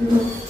Mm-hmm.